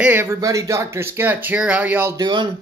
Hey everybody, Dr. Sketch here. How y'all doing?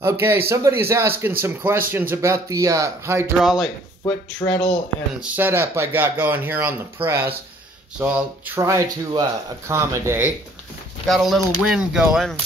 Okay, somebody's asking some questions about the uh, hydraulic foot treadle and setup I got going here on the press. So I'll try to uh, accommodate. Got a little wind going.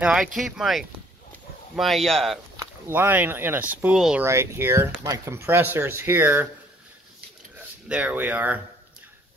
Now I keep my my uh, line in a spool right here. My compressor's here. There we are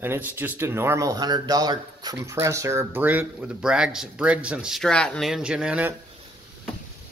and it's just a normal $100 compressor, Brute, with a Braggs, Briggs & Stratton engine in it.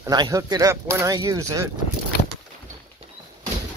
And I hook it up when I use it.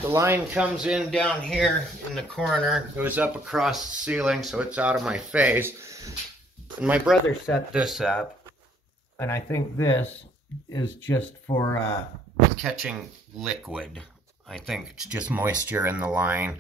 The line comes in down here in the corner, goes up across the ceiling so it's out of my face. And my brother set this up, and I think this is just for uh, catching liquid. I think it's just moisture in the line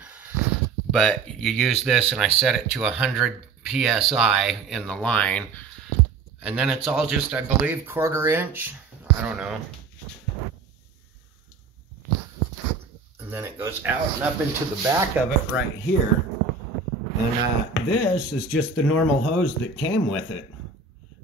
but you use this and I set it to 100 PSI in the line. And then it's all just, I believe, quarter inch. I don't know. And then it goes out and up into the back of it right here. And uh, this is just the normal hose that came with it.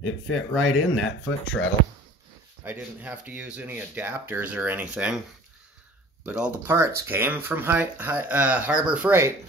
It fit right in that foot treadle. I didn't have to use any adapters or anything. But all the parts came from high, high, uh, Harbor Freight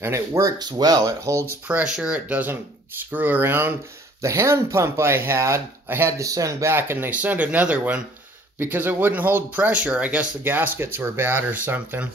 and it works well. It holds pressure. It doesn't screw around. The hand pump I had, I had to send back, and they sent another one because it wouldn't hold pressure. I guess the gaskets were bad or something.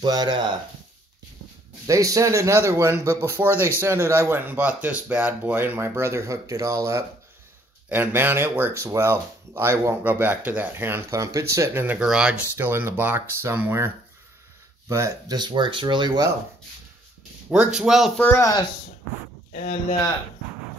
But uh, they sent another one, but before they sent it, I went and bought this bad boy, and my brother hooked it all up. And man, it works well. I won't go back to that hand pump. It's sitting in the garage, still in the box somewhere. But this works really well works well for us. And uh,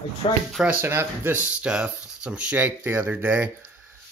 I tried pressing up this stuff, some shake the other day.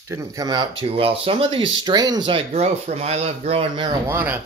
Didn't come out too well. Some of these strains I grow from I Love Growing Marijuana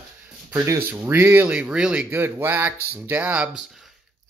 produce really, really good wax and dabs,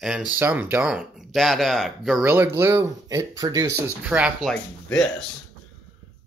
and some don't. That uh, Gorilla Glue, it produces crap like this.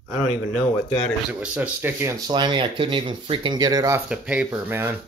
I don't even know what that is. It was so sticky and slimy, I couldn't even freaking get it off the paper, man.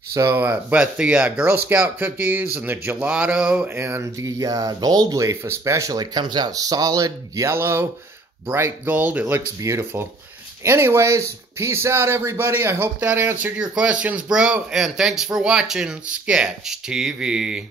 So, uh, but the uh, Girl Scout cookies and the gelato and the uh, gold leaf especially comes out solid, yellow, bright gold. It looks beautiful. Anyways, peace out, everybody. I hope that answered your questions, bro. And thanks for watching Sketch TV.